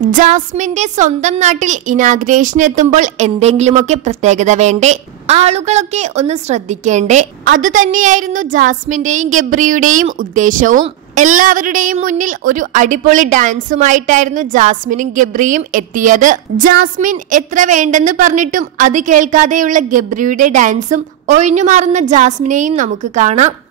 ജാസ്മിന്റെ സ്വന്തം നാട്ടിൽ ഇനാഗ്രേഷൻ എത്തുമ്പോൾ എന്തെങ്കിലുമൊക്കെ പ്രത്യേകത വേണ്ടേ? ആളുകളൊക്കെ ഒന്ന് ശ്രദ്ധിക്കേണ്ടേ? അത് തന്നെയായിരുന്നു ജാസ്മിന്റെയും ഗബ്രിയുടെയും ഉദ്ദേശവും. എല്ലാവരുടെയും മുന്നിൽ ഒരു അടിപൊളി ഡാൻസുമായിട്ടായിരുന്നു ജാസ്മിനും ഗബ്രിയും എത്തിയത്. ജാസ്മിൻ എത്ര വേണ്ടെന്ന് പറഞ്ഞിട്ടും അത് കേൾക്കാതെയുള്ള ഗബ്രിയുടെ ഡാൻസും ഒഴിഞ്ഞുമാറുന്ന ജാസ്മിനെയും നമുക്ക് കാണാം.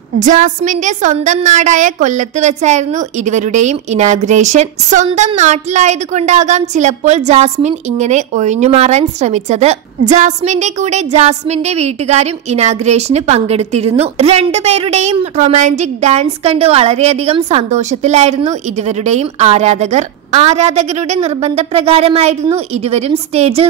ജാസ്മിന്റെ സ്വന്തം നാടായ കൊല്ലത്ത് വെച്ചായിരുന്നു ഇരുവരുടെയും ഇനാഗ്രേഷൻ. സ്വന്തം നാട്ടിലായതുകൊണ്ടാകാം ചിലപ്പോൾ ജാസ്മിൻ ഇങ്ങനെ ഒഴിഞ്ഞു മാറാൻ ശ്രമിച്ചത്. ജാസ്മിന്റെ കൂടെ ജാസ്മിന്റെ വീട്ടുകാരും ഇനാഗ്രേഷന് പങ്കെടുത്തിരുന്നു. രണ്ടുപേരുടെയും റൊമാന്റിക് ഡാൻസ് കണ്ട് വളരെയധികം സന്തോഷത്തിലായിരുന്നു ഇരുവരുടെയും ആരാധകർ. ആരാധകരുടെ നിർബന്ധപ്രകാരമായിരുന്നു ഇരുവരും സ്റ്റേജിൽ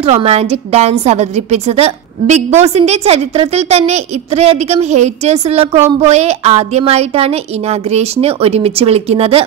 റൊമാന്റിക് ഡാൻസ് അവതരിപ്പിച്ചത്. ബിഗ് ബോസിന്റെ ചരിത്രത്തിൽ തന്നെ ഇത്രയധികം ഹേറ്റേഴ്സ് ഉള്ള കോംബോയെ ആദ്യമായിട്ടാണ് ഇനാഗ്രേഷന് ഒരുമിച്ച് വിളിക്കുന്നത്.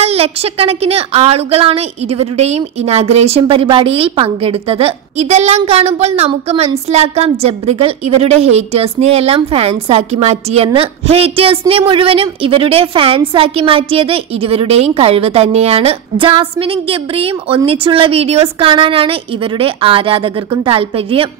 എന്നാൽ ലക്ഷക്കണക്കിന് ആളുകളാണ് ഇരുവരുടെയും ഇനാഗ്രേഷൻ പരിപാടിയിൽ പങ്കെടുത്തത്. ഇതെല്ലാം കാണുമ്പോൾ നമുക്ക് മനസ്സിലാക്കാം ജബ്രികൾ ഇവരുടെ ഹേറ്റേഴ്സിനെ എല്ലാം ഫാൻസ് ആക്കി മാറ്റിയെന്ന്. ഹേറ്റേഴ്സിനെ മുഴുവനും ഇവരുടെ ഫാൻസ് ആക്കി മാറ്റിയത് ഇരുവരുടെയും കഴിവ് തന്നെയാണ്. ജാസ്മിനും ഗബ്രിയും ഒന്നിച്ചുള്ള വീഡിയോസ് കാണാനാണ് ഇവരുടെ ആരാധകർക്കും താല്പര്യം.